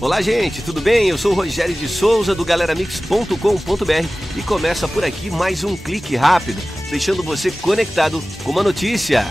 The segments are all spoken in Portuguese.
Olá, gente, tudo bem? Eu sou o Rogério de Souza do galeramix.com.br e começa por aqui mais um clique rápido, deixando você conectado com uma notícia.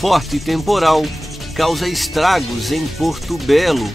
Forte temporal causa estragos em Porto Belo.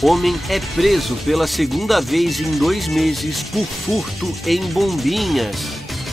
Homem é preso pela segunda vez em dois meses por furto em Bombinhas.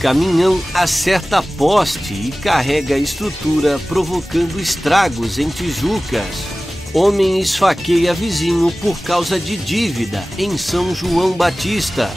Caminhão acerta poste e carrega estrutura, provocando estragos em Tijucas. Homem esfaqueia vizinho por causa de dívida em São João Batista.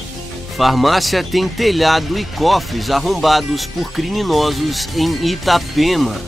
Farmácia tem telhado e cofres arrombados por criminosos em Itapema.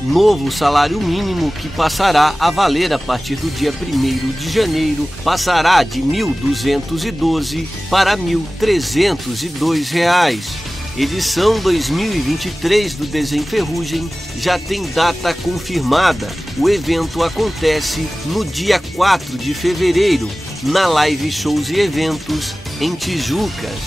Novo salário mínimo que passará a valer a partir do dia 1 de janeiro passará de R$ 1.212 para 1.302 reais. Edição 2023 do Desenferrugem já tem data confirmada. O evento acontece no dia 4 de fevereiro, na Live Shows e Eventos em Tijucas.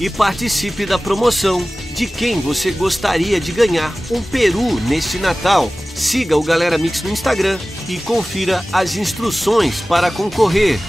E participe da promoção de quem você gostaria de ganhar um peru neste Natal. Siga o Galera Mix no Instagram e confira as instruções para concorrer.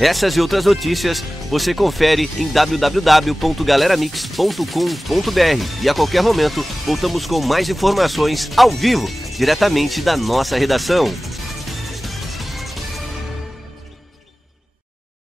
Essas e outras notícias você confere em www.galeramix.com.br e a qualquer momento voltamos com mais informações ao vivo, diretamente da nossa redação.